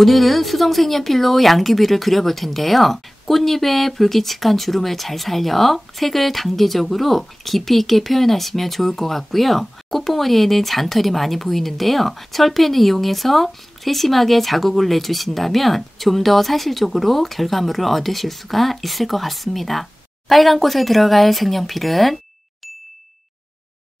오늘은 수성 색연필로 양귀비를 그려볼 텐데요. 꽃잎에 불규칙한 주름을 잘 살려 색을 단계적으로 깊이 있게 표현하시면 좋을 것 같고요. 꽃봉오리에는 잔털이 많이 보이는데요. 철펜을 이용해서 세심하게 자국을 내주신다면 좀 더 사실적으로 결과물을 얻으실 수가 있을 것 같습니다. 빨간 꽃에 들어갈 색연필은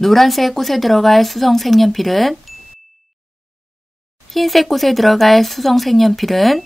노란색 꽃에 들어갈 수성 색연필은 흰색 꽃에 들어갈 수성 색연필은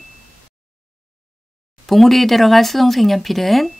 봉우리에 들어갈 수성 색연필은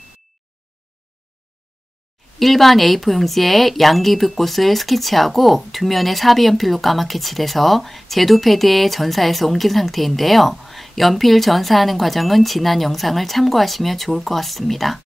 일반 A4 용지에 양귀비 꽃을 스케치하고 뒷면에 사비 연필로 까맣게 칠해서 제도 패드에 전사해서 옮긴 상태인데요. 연필 전사하는 과정은 지난 영상을 참고하시면 좋을 것 같습니다.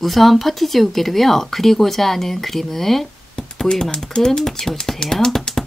우선 퍼티 지우개로요. 그리고자 하는 그림을 보일 만큼 지워주세요.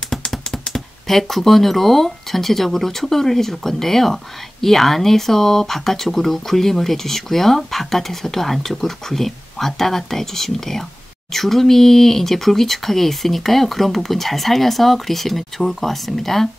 109번으로 전체적으로 초보를 해줄 건데요. 이 안에서 바깥쪽으로 굴림을 해주시고요. 바깥에서도 안쪽으로 굴림 왔다 갔다 해주시면 돼요. 주름이 이제 불규칙하게 있으니까요. 그런 부분 잘 살려서 그리시면 좋을 것 같습니다.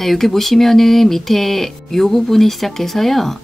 자, 여기 보시면은 밑에 이 부분에 시작해서요.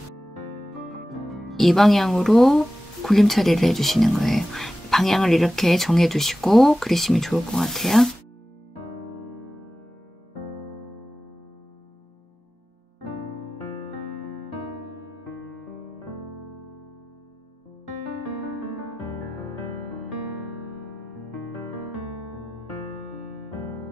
이 방향으로 굴림 처리를 해주시는 거예요. 방향을 이렇게 정해 두시고 그리시면 좋을 것 같아요.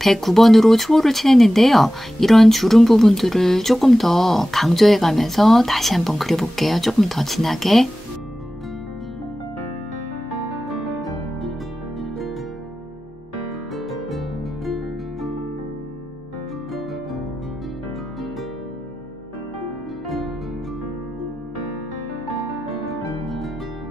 (109번으로) 초호를 칠했는데요. 이런 주름 부분들을 조금 더 강조해 가면서 다시 한번 그려볼게요. 조금 더 진하게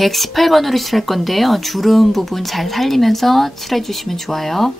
118번으로 칠할 건데요. 주름 부분 잘 살리면서 칠해주시면 좋아요.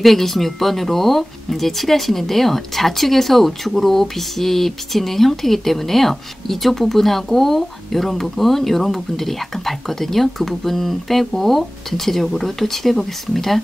226번으로 이제 칠하시는데요. 좌측에서 우측으로 빛이 비치는 형태이기 때문에요. 이쪽 부분하고 이런 부분, 이런 부분들이 약간 밝거든요. 그 부분 빼고 전체적으로 또 칠해 보겠습니다.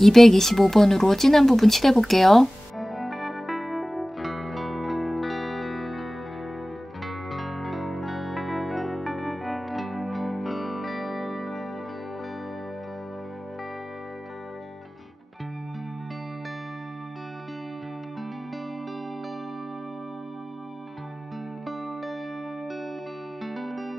225번으로 진한 부분 칠해 볼게요.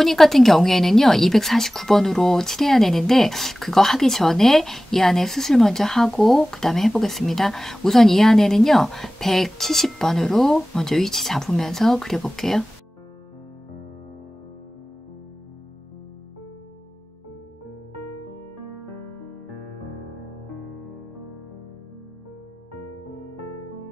꽃잎 같은 경우에는요 249번으로 칠해야 되는데 그거 하기 전에 이 안에 수술 먼저 하고 그 다음에 해보겠습니다. 우선 이 안에는요 170번으로 먼저 위치 잡으면서 그려볼게요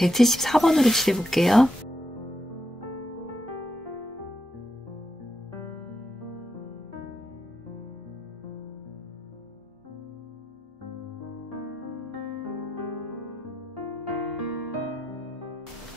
174번으로 칠해 볼게요.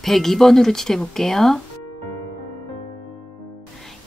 (102번으로) 칠해 볼게요.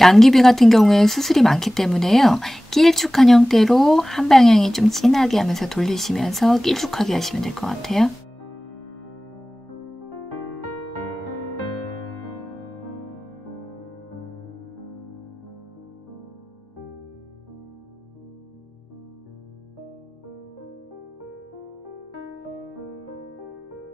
양귀비 같은 경우에 수술이 많기 때문에요. 길쭉한 형태로 한 방향이 좀 진하게 하면서 돌리시면서 길쭉하게 하시면 될 것 같아요.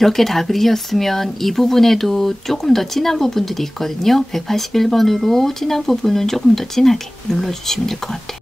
이렇게 다 그리셨으면 이 부분에도 조금 더 진한 부분들이 있거든요. 181번으로 진한 부분은 조금 더 진하게 눌러주시면 될 것 같아요.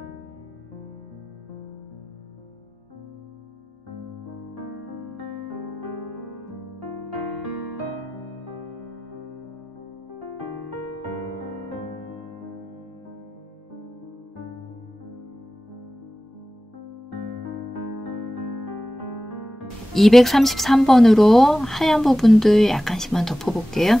233번으로 하얀 부분들 약간씩만 덮어볼게요.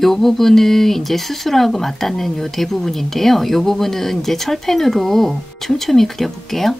요 부분은 이제 수술하고 맞닿는 요 대부분인데요. 요 부분은 이제 철펜으로 촘촘히 그려볼게요.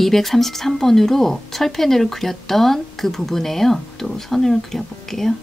233번으로 철펜으로 그렸던 그 부분에요. 또 선을 그려볼게요.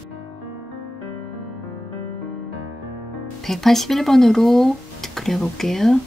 181번으로 그려볼게요.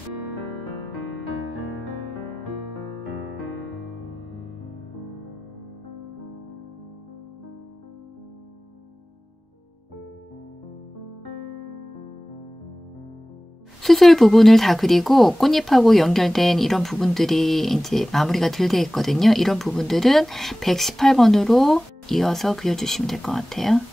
수술 부분을 다 그리고 꽃잎하고 연결된 이런 부분들이 이제 마무리가 덜 되어 있거든요. 이런 부분들은 118번으로 이어서 그려주시면 될 것 같아요.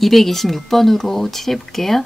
226번으로 칠해 볼게요.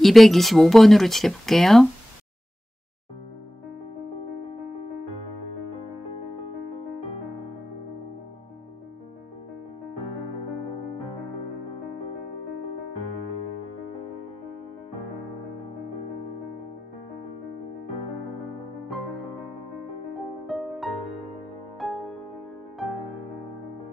(225번으로) 칠해 볼게요.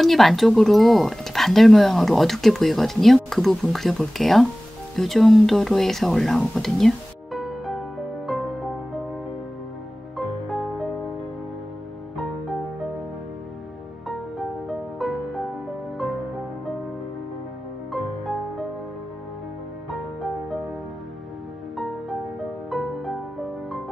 꽃잎 안쪽으로 이렇게 반달 모양으로 어둡게 보이거든요. 그 부분 그려볼게요. 이 정도로 해서 올라오거든요.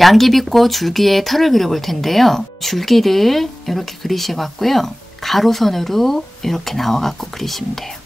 양귀비꽃 줄기에 털을 그려볼 텐데요. 줄기를 이렇게 그리셔갖고요. 가로선으로 이렇게 나와갖고 그리시면 돼요.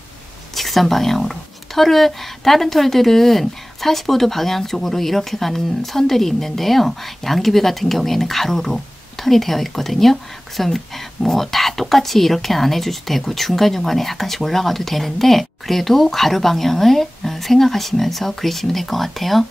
직선 방향으로. 털을 다른 털들은 45도 방향 쪽으로 이렇게 가는 선들이 있는데요. 양귀비 같은 경우에는 가로로 털이 되어 있거든요. 그래서 뭐 다 똑같이 이렇게 안 해줘도 되고 중간중간에 약간씩 올라가도 되는데 그래도 가로 방향을 어, 생각하시면서 그리시면 될 것 같아요.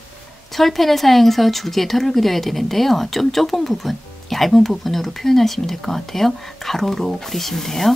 철펜을 사용해서 줄기에 털을 그려야 되는데요. 좀 좁은 부분, 얇은 부분으로 표현하시면 될 것 같아요. 가로로 그리시면 돼요.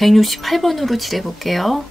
168번으로 칠해 볼게요.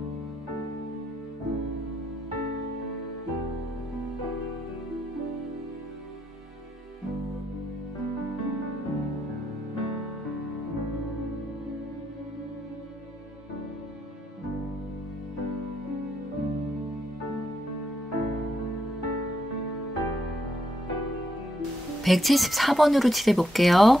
174번으로 칠해 볼게요.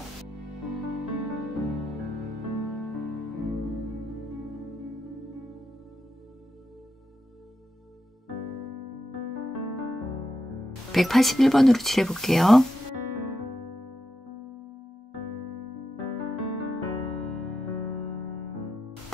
(181번으로) 칠해 볼게요.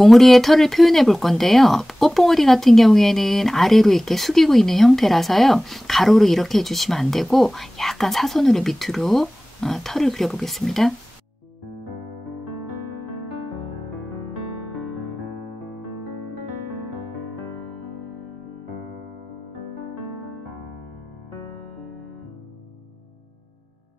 봉우리의 털을 표현해 볼 건데요. 꽃봉우리 같은 경우에는 아래로 이렇게 숙이고 있는 형태라서요. 가로로 이렇게 해주시면 안 되고 약간 사선으로 밑으로 어, 털을 그려보겠습니다.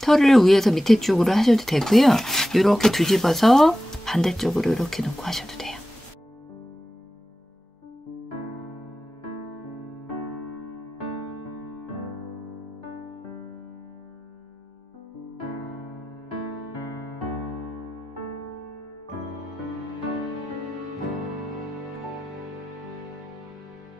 털을 위에서 밑에 쪽으로 하셔도 되고요. 이렇게 뒤집어서 반대쪽으로 이렇게 놓고 하셔도 돼요.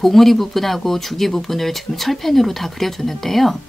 봉우리 부분하고 주기 부분을 지금 철펜으로 다 그려줬는데요.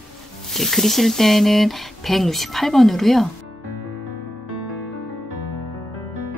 이제 그리실 때는 168번으로요.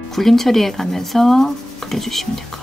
굴림 처리해 가면서 그려주시면 될 것 같아요.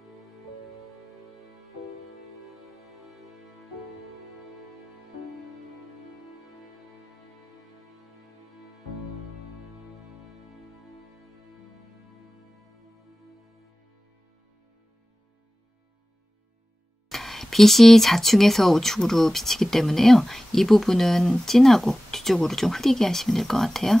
빛이 좌측에서 우측으로 비치기 때문에요. 이 부분은 진하고 뒤쪽으로 좀 흐리게 하시면 될 것 같아요.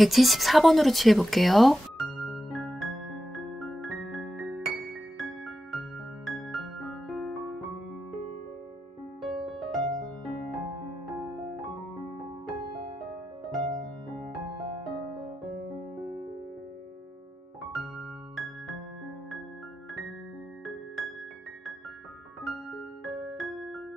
174번으로 칠해 볼게요.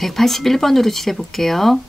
181번으로 칠해 볼게요.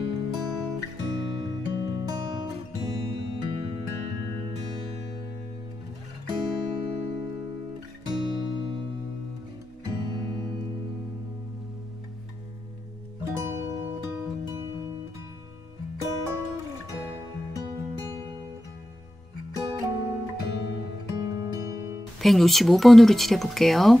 165번으로 칠해 볼게요.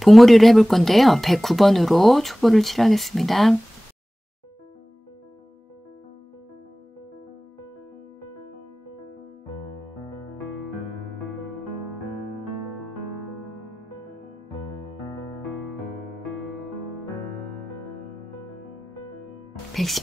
봉오리를 해볼 건데요. 109번으로 초보를 칠하겠습니다.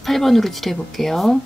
118번으로 칠해 볼게요.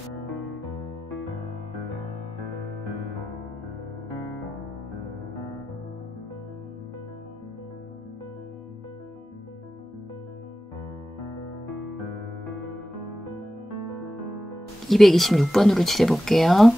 (226번으로) 칠해 볼게요.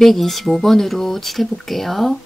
225번으로 칠해 볼게요.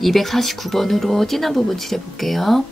(249 번으로) 진한 부분 칠해 볼게요.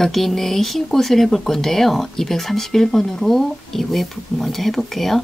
여기는 흰 꽃을 해볼 건데요. 231번으로 이 위에 부분 먼저 해볼게요.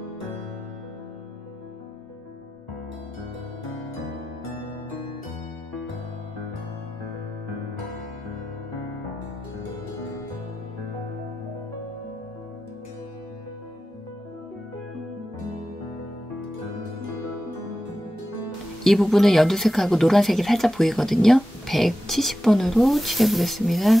이 부분은 연두색하고 노란색이 살짝 보이거든요. 170번으로 칠해 보겠습니다.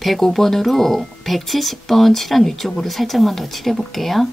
(105번으로) (170번) 칠한 위쪽으로 살짝만 더 칠해 볼게요.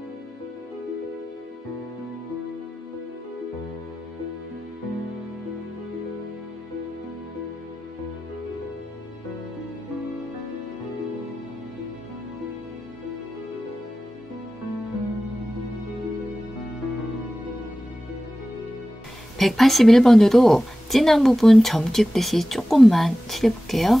181번으로 진한 부분 점 찍듯이 조금만 칠해볼게요.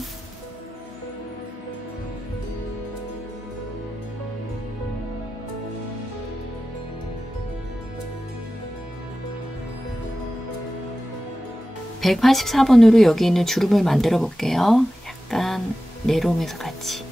(184번으로) 여기 있는 주름을 만들어 볼게요 약간 내려오면서 같이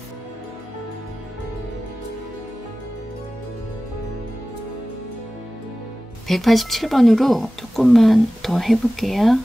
187번으로 조금만 더 해볼게요.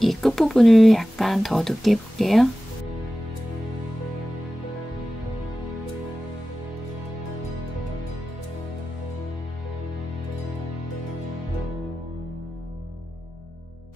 이 끝부분을 약간 더 늦게 해볼게요.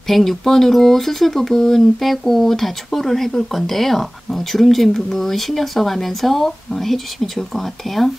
(106번으로) 수술 부분 빼고 다 초보를 해볼 건데요 어, 주름 진 부분 신경 써가면서 어, 해주시면 좋을 것 같아요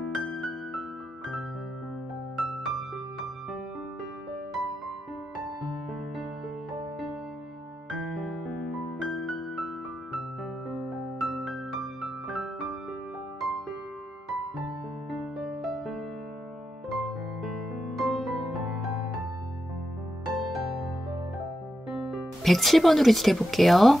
107번으로 칠해볼게요.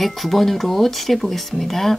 109번으로 칠해 보겠습니다.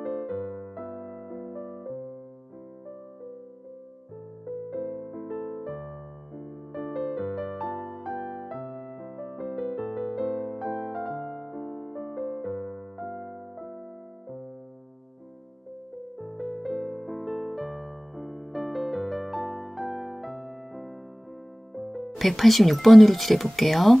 186번으로 칠해 볼게요.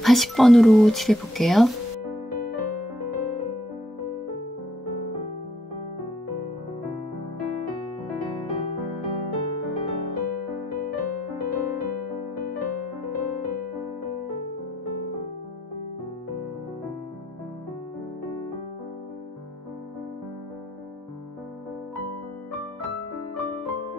180번으로 칠해 볼게요.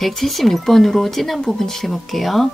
176번으로 진한 부분 칠해볼게요.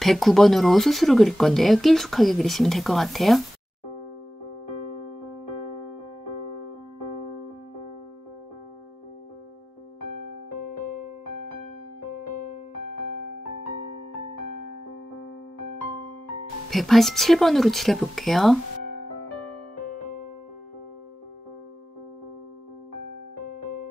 109번으로 수수를 그릴 건데요. 길쭉하게 그리시면 될 것 같아요. (187번으로) 칠해 볼게요.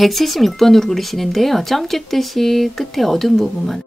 176번으로 그리시는데요. 점 찍듯이 끝에 어두운 부분만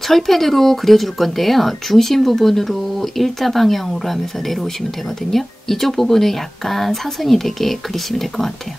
철펜으로 그려줄 건데요. 중심 부분으로 일자 방향으로 하면서 내려오시면 되거든요. 이쪽 부분은 약간 사선이 되게 그리시면 될 것 같아요.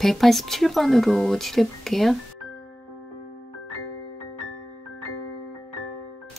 187번으로 칠해볼게요.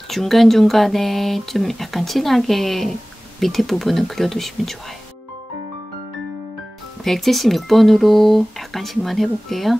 중간중간에 좀 약간 진하게 밑에 부분은 그려두시면 좋아요. 176번으로 약간씩만 해볼게요.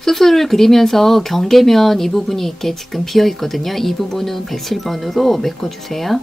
수술을 그리면서 경계면 이 부분이 이렇게 지금 비어 있거든요. 이 부분은 107번으로 메꿔주세요.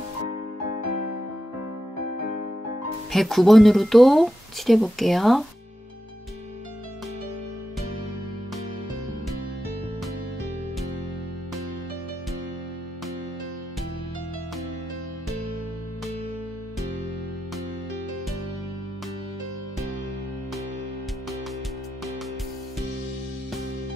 109번으로도 칠해볼게요.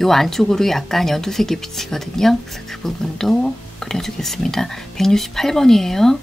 요 안쪽으로 약간 연두색이 비치거든요. 그래서 그 부분도 그려주겠습니다. 168번이에요.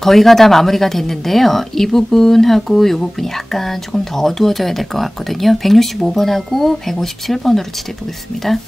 거의가 다 마무리가 됐는데요. 이 부분하고 이 부분이 약간 조금 더 어두워져야 될 것 같거든요. 165번하고 157번으로 칠해 보겠습니다.